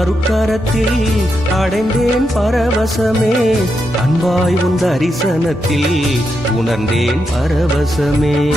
அருட்கரத்தில் அடைந்தேன் பரவசமே. அன்பாய் உன் தரிசனத்தில் உணர்ந்தேன் பரவசமே.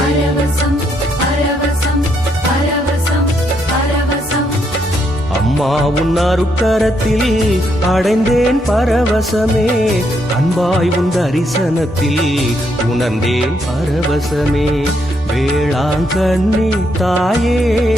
அம்மா உன் அருட்கரத்தில் அடைந்தேன் பரவசமே. அன்பாய் உன் தரிசனத்தில் உணர்ந்தேன் பரவசமே. வேளாங்கண்ணி தாயே.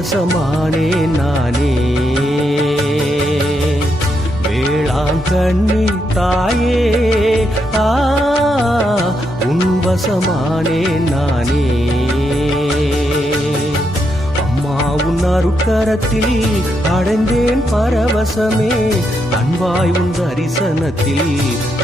வசமானே நானே. வேளாங்கண்ணி தாயே. ஆ உன் வசமானே நானே. அம்மா உன் அருட்கரத்தில் அடைந்தேன் பரவசமே. அன்பாய் உன் தரிசனத்தில்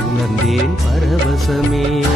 உணர்ந்தேன் பரவசமே.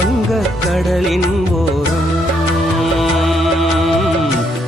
வங்க கடலின் ஓரம்.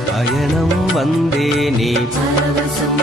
பயணம் வந்தேனே பரவசம்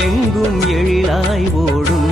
எங்கும் எழிலாய் ஓடும்.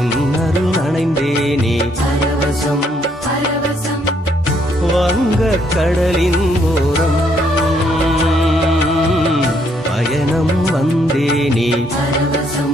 உன்னருள் நனைந்தேனே பரவசம் வங்க கடலின் ஓரம். பயணம் வந்தேனே பரவசம் பரவசம்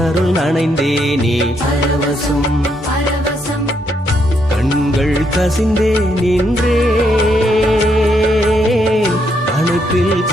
உன்னருள் நனைந்தேனே பரவசம் பரவசம். கண்கள் கசிந்தே நின்றே. அணைப்பில்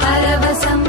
பரவசம்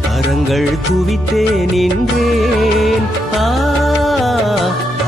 கரங்கள் குவித்தே நின்றேன். ஆ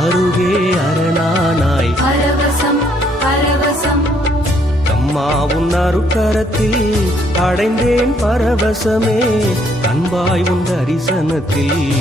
அருகே அரணானாய். அம்மா உன் அருக்கரத்தில் அடைந்தேன் பரவசமே. அன்பாய் உன் தரிசனத்தில்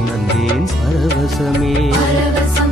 உணர்ந்தேன் பரவசமே. பரவசம்.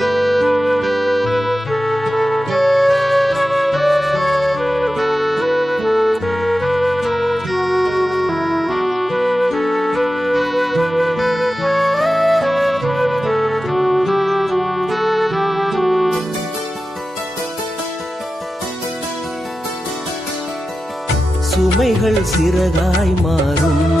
சுமைகள் சிறகாய் மாறும்.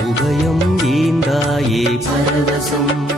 உதயம் ஈந்தாயே பரவசம்.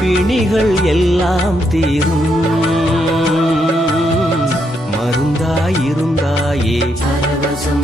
பிணிகள் எல்லாம் தீரும். மருந்தாயிருந்தாயே பரவசம்.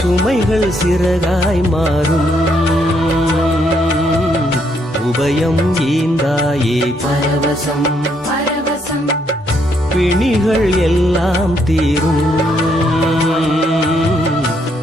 சுமைகள் சிறகாய் மாறும். உபயம் ஈந்தாயே பரவசம் பரவசம். பிணிகள் எல்லாம் தீரும்.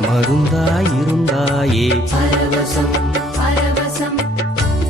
மருந்தாயிருந்தாயே. பரவசம் பரவசம்.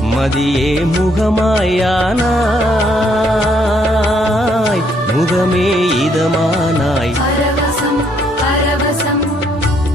மதியே முகமாயானாய். முகமே இதமானாய். பரவசம் பரவசம்.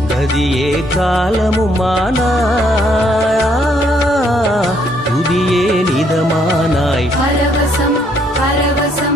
கதியே காலமுமானாய். புதியே நிதமானாய். பரவசம் பரவசம்.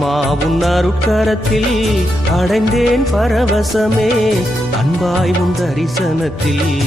அம்மா உன் அருட்கரத்தில் அடைந்தேன் பரவசமே. அன்பாய் உன் தரிசனத்தில்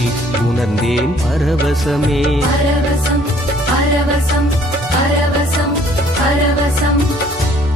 உணர்ந்தேன் பரவசமே.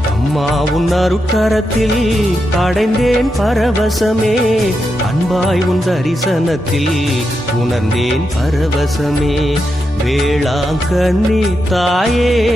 அம்மா உன் அருட்கரத்தில் அடைந்தேன் பரவசமே. அன்பாய் உன் தரிசனத்தில் உணர்ந்தேன் பரவசமே. வேளாங்கண்ணி தாயே.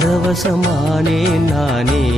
பரவசமானேன் நானே.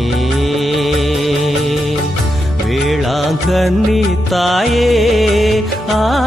வேளாங்கண்ணி தாயே ஆ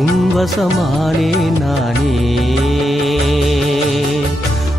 உன்வசமானே நானே.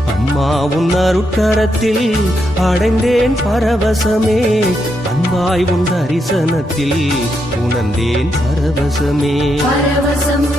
அம்மா உன் அருட்கரத்தில் அடைந்தேன் பரவசமே. அன்பாய் உன் தரிசனத்தில் உணர்ந்தேன் பரவசமே. பரவசம்.